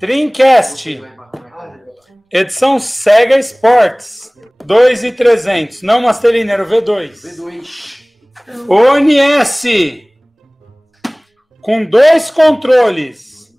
Dreamcast. Edição Sega Sports. 2,300. Não Masterline, era o V2. V2. Oni S. Com dois controles.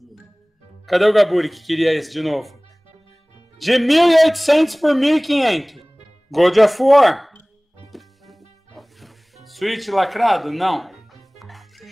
Cadê o Gaburi que queria esse de novo? De 1.800 por 1.500. God of War. Switch lacrado? Não.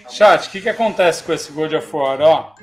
Chat, o que, que acontece com esse God of War? Ó,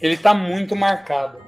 ele tá muito marcado.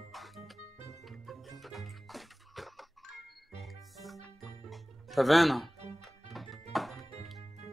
Tá vendo?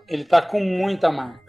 Ele tá com muita marca.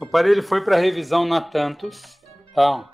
O aparelho foi para revisão na Tantos, tá?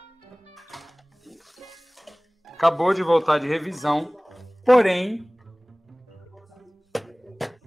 Acabou de voltar de revisão, porém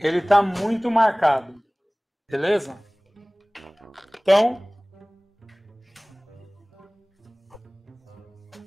ele tá muito marcado, beleza? Então,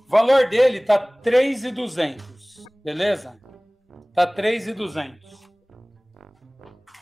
o valor dele tá 3,200, beleza? Tá 3,200.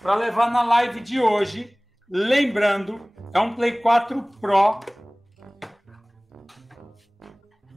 Para levar na live de hoje, lembrando, é um Play 4 Pro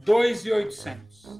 2,800.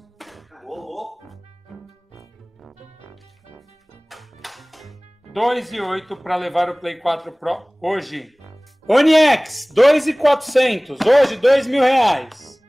2,8 para levar o Play 4 Pro hoje. Onyx, 2,400. Hoje, 2 mil reais.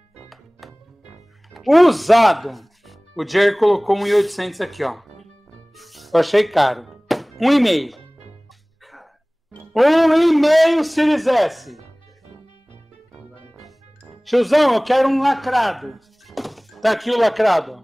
Usado. O Jerry colocou 1,800 aqui, ó. Eu achei caro. 1,5. 1,5 Series S. Tiozão, eu quero um lacrado. Tá aqui o lacrado.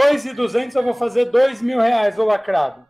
2,200 eu vou fazer 2 mil reais o lacrado.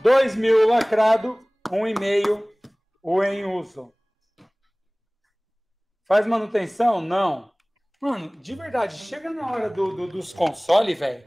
2 mil lacrado, 1,5 o em uso. Faz manutenção? Não. Mano, de verdade, chega na hora do, do- dos consoles, velho.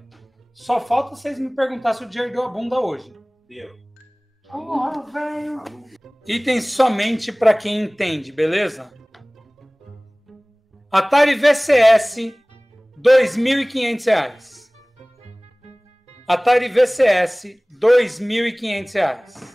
Só falta vocês me perguntar se o Jerry deu a bunda hoje. Deu. Porra, velho. Item somente para quem entende, beleza? Atari VCS, 2.500 reais. Atari VCS, 2.500 reais.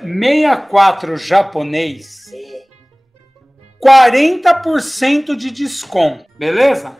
64 japonês, 40% de desconto, beleza?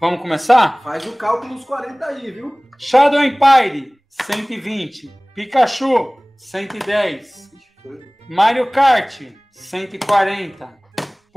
Vamos começar? Faz o cálculo dos 40 aí, viu? Shadow Empire, 120. Pikachu, 110. Ixi, foi. Mario Kart, 140.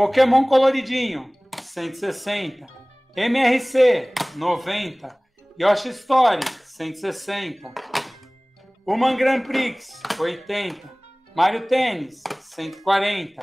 Pokémon coloridinho, 160. MRC, 90. Yoshi Story, 160. Human Grand Prix, 80. Mario Tênis, 140.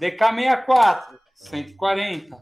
DK64, 140.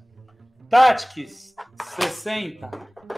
Tactics, 60.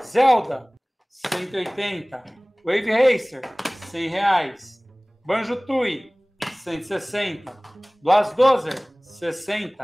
Zelda, 180. Wave Racer, 100 reais. Banjo Tui, 160. Blast Dozer, 60.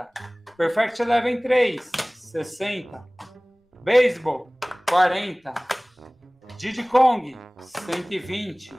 Perfect Eleven 3, 60. Baseball, 40. Diddy Kong, 120.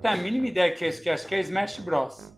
Tem a mínima ideia que é isso, que acho que é Smash Bros.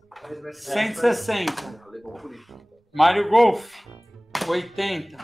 160. Levou por isso. Mario Golf, 80.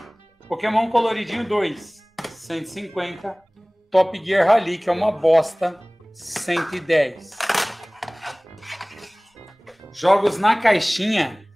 Pokémon Coloridinho 2, 150. Top Gear Rally, que é uma bosta, 110. Jogos na caixinha,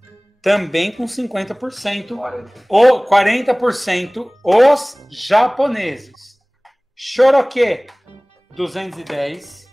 também com 50%. 40. Ou 40% os japoneses. Shoroke, 210.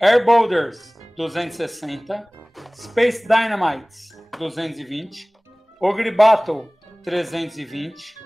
Air Boulders, 260. Space Dynamites, 220. Ogre Battle, 320.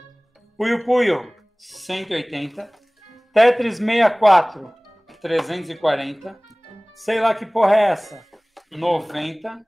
Puyo Puyo, 180. Tetris 64, 340. Sei lá que porra é essa, 90.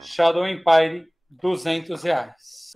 Shadow Empire, 200 reais.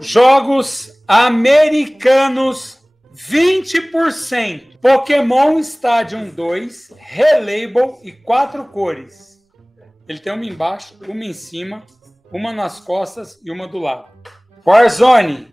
Jogos americanos, 20%. Pokémon Stadium 2, Relabel e quatro cores. Ele tem uma embaixo, uma em cima, uma nas costas e uma do lado. Warzone,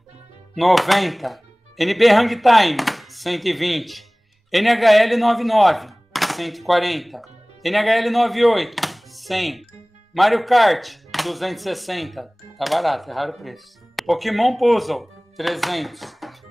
90. NB Hang Time, 120. NHL 99, 140. NHL 98, 100. Mario Kart, 260. Tá barato, é raro o preço. Pokémon Puzzle, 300.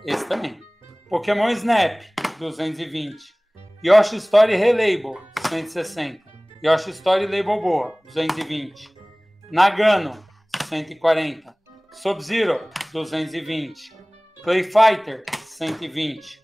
Esse também. Pokémon Snap, 220. Yoshi Story Relabel, 160. Yoshi Story Label Boa, 220. Nagano, 140. Sub-Zero, 220. Play Fighter, 120.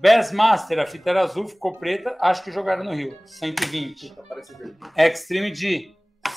Bassmaster, a fita era azul, ficou preta, acho que jogaram no Rio, 120. Tá parecendo verde. Extreme G,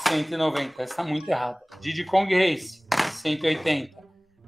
190. Essa tá muito errada. Diddy Kong Race, 180.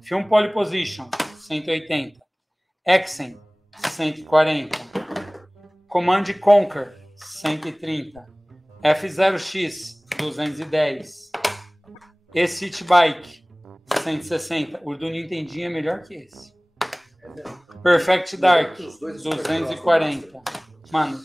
Film Pole Position, 180. Exen, 140. Command Conquer, 130. F0X, 210. E-City Bike, 160. O do Nintendinho é melhor que esse. Perfect Dark, 240. Mano,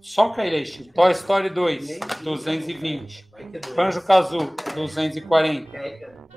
só o Kailish. Toy Story 2, 220. Banjo Kazoo, 240.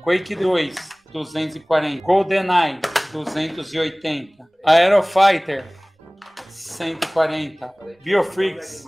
Quake 2, 240. GoldenEye, 280. Aerofighter, 140. Biofreaks,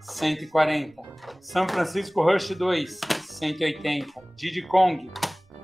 140. São Francisco Rush 2, 180. Diddy Kong,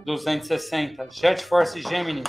260. Jet Force Gemini,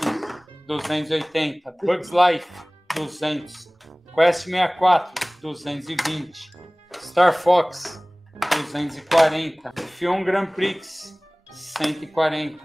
280. Bugs Life, 200. Quest 64, 220. Star Fox, 240. Fion Grand Prix, 140.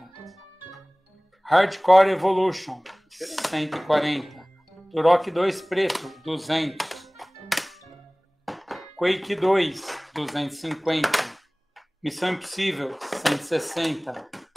Hardcore Evolution, 140. Turok 2 Preto, 200. Quake 2, 250. Missão Impossível, 160.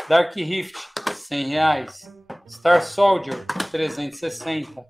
Dark Rift, 100 reais. Star Soldier, 360.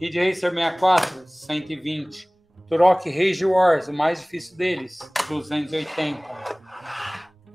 Ridge Racer 64, 120. Turok Rage Wars, o mais difícil deles, 280.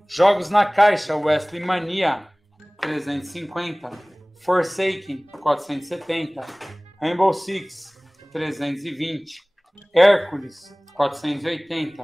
Jogos na caixa, Wesley Mania, 350. Forsaken, 470. Rainbow Six, 320. Hércules, 480.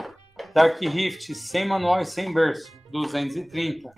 Dark Rift, sem manual e sem berço, 230.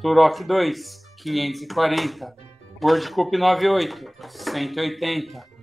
Turok 2, 540. World Cup 98, 180.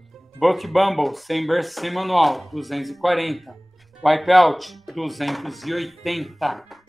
Buck Bumble, sem berço, sem manual, 240. Wipeout, 280.